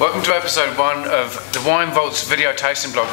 Welcome to episode one of the Wine Vaults video tasting blog.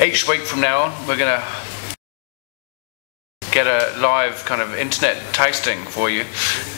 Each week from now on, we're going to get a live kind of internet tasting for you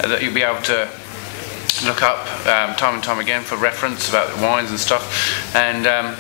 uh, that you'll be able to look up um, time and time again for reference about the wines and stuff. And um,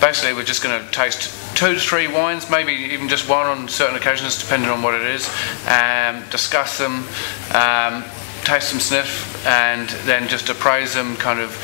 basically, we're just going to taste two to three wines, maybe even just one on certain occasions, depending on what it is, and discuss them, um, taste them, sniff, and then just appraise them kind of.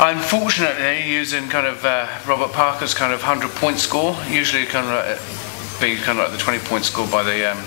Unfortunately, using kind of uh, Robert Parker's kind of 100 point score, usually kind of be kind of like the 20 point score by the um,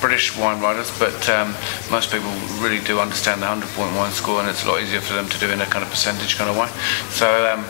British wine writers, but um, most people really do understand the 100 point wine score, and it's a lot easier for them to do in a kind of percentage kind of way. So um,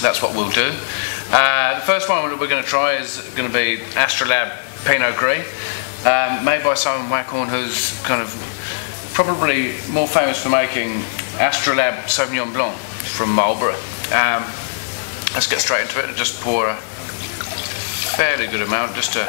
that's what we'll do. Uh, the first one we're going to try is going to be Astrolabe Pinot Gris, um, made by Simon Waghorn, who's kind of probably more famous for making Astrolabe Sauvignon Blanc from Marlborough. Um, let's get straight into it and just pour a fairly good amount just to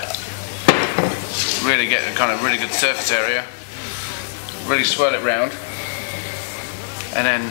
really get a kind of really good surface area. Really swirl it round and then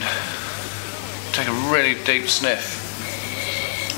take a really deep sniff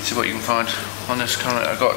see what you can find on this kind of I got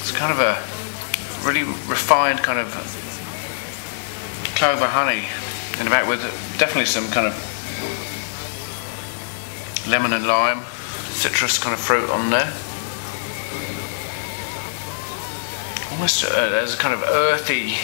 it's kind of a really refined kind of clover honey in back with definitely some kind of lemon and lime citrus kind of fruit on there almost uh, there's a kind of earthy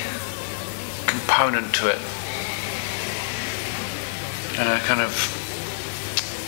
component to it and a kind of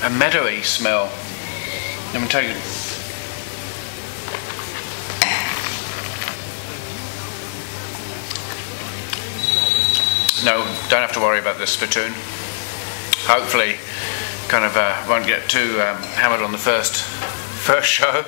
a meadowy smell. Let me take No, don't have to worry about the spittoon. Hopefully, kind of uh, won't get too um, hammered on the first first show.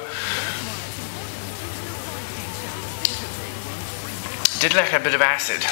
Did lack a bit of acid.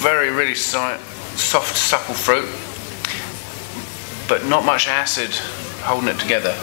Very, really soft, supple fruit but not much acid holding it together.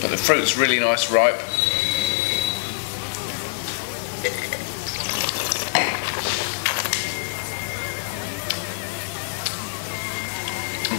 But the fruit's really nice, ripe.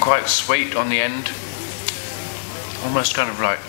Quite sweet on the end. Almost kind of like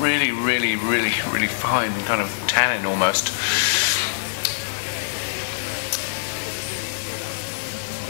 really, really, really, really fine kind of tannin almost.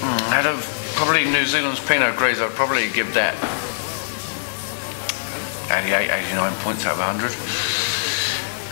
Mm, out of probably New Zealand's Pinot Gris, I'd probably give that 88, 89 points out of 100,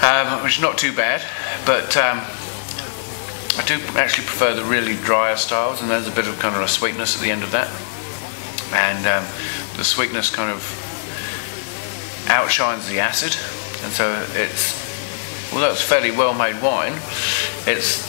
um, which is not too bad, but um, I do actually prefer the really drier styles, and there's a bit of kind of a sweetness at the end of that, and um, the sweetness kind of outshines the acid, and so it's, although it's fairly well-made wine, it's,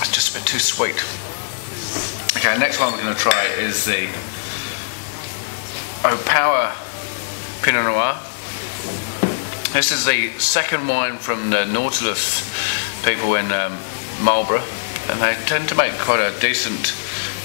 it's just a bit too sweet. Okay, next one we're going to try is the Opawa Pinot Noir. This is the second wine from the Nautilus people in um, Marlborough, and they tend to make quite a decent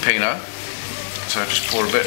Pinot. So I just pour a bit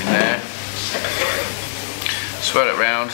in there, swirl it round.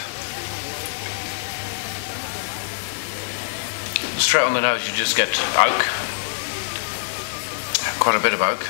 Straight on the nose, you just get oak quite a bit of oak.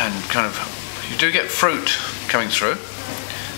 And kind of, you do get fruit coming through,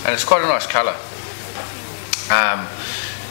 and it's quite a nice colour. Um,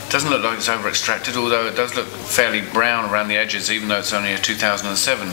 doesn't look like it's over extracted, although it does look fairly brown around the edges, even though it's only a 2007.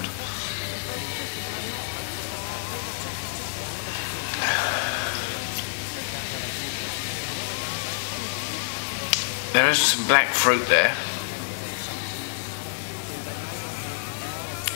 There is some black fruit there.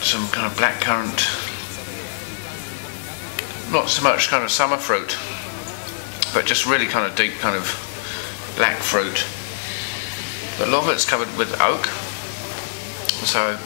some kind of black currant. Not so much kind of summer fruit, but just really kind of deep kind of black fruit. A lot of it's covered with oak, so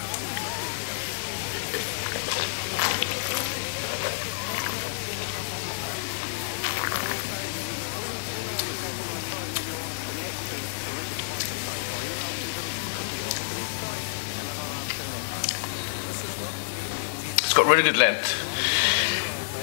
It's got really good length.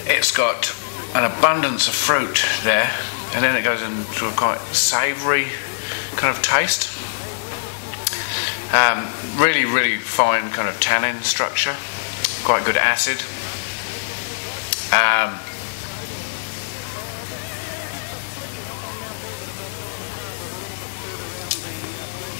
It's got an abundance of fruit there, and then it goes into a quite savoury kind of taste. Um, really, really fine kind of tannin structure, quite good acid. Um,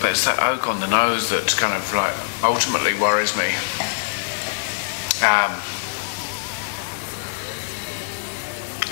but it's that oak on the nose that kind of like ultimately worries me. Um,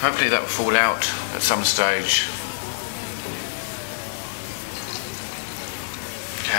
hopefully that will fall out at some stage.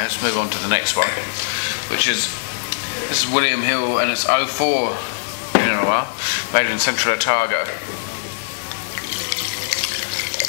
Let's move on to the next one, which is this is William Hill and it's 04 Pinot Noir, made in Central Otago.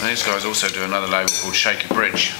And these guys also do another label called Shaky Bridge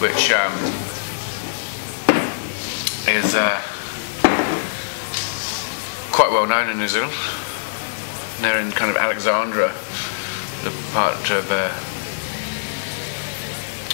which um, is uh, quite well known in New Zealand. They're in kind of Alexandra, the part of uh,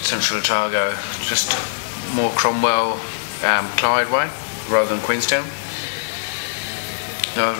Central Otago, just more Cromwell, um, Clyde way, rather than Queenstown. Now,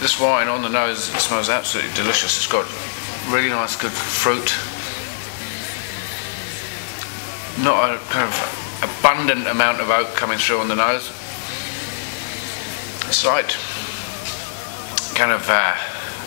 this wine on the nose smells absolutely delicious. It's got really nice, good fruit, not a kind of abundant amount of oak coming through on the nose. Slight kind of uh,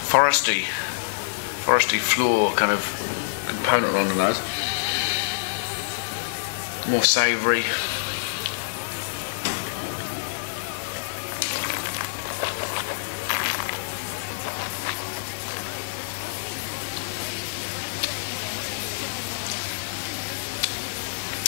foresty, foresty floor kind of component on the nose. More savoury.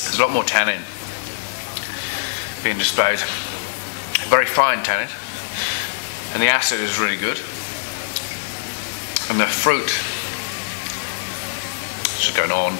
There's a lot more tannin being displayed. Very fine tannin. And the acid is really good. And the fruit is going on.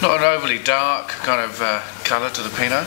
Not an overly dark kind of uh, colour to the Pinot.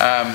Um,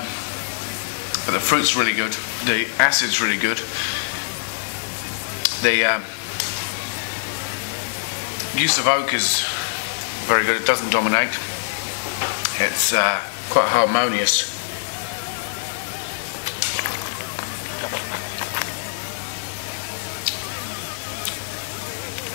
but the fruit's really good. The acid's really good. The um, use of oak is very good. It doesn't dominate. It's uh, quite harmonious.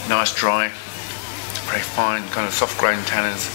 Nice dry, very fine, kind of soft grain tannins.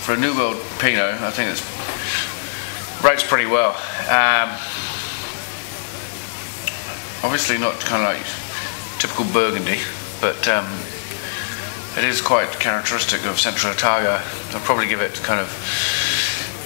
For a New World Pinot, I think it's rates pretty well. Um, obviously not kind of like typical Burgundy, but um, it is quite characteristic of Central Otago. I'll probably give it kind of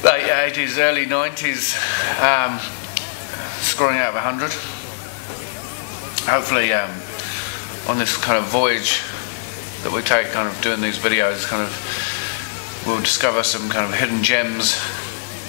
late 80s, early 90s, um, scoring out of 100. Hopefully, um, on this kind of voyage that we take, kind of doing these videos, kind of we'll discover some kind of hidden gems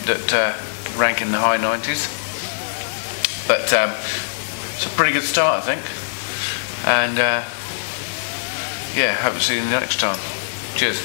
that uh, rank in the high 90s. But um, it's a pretty good start, I think. And uh, yeah, hope to see you next time. Cheers.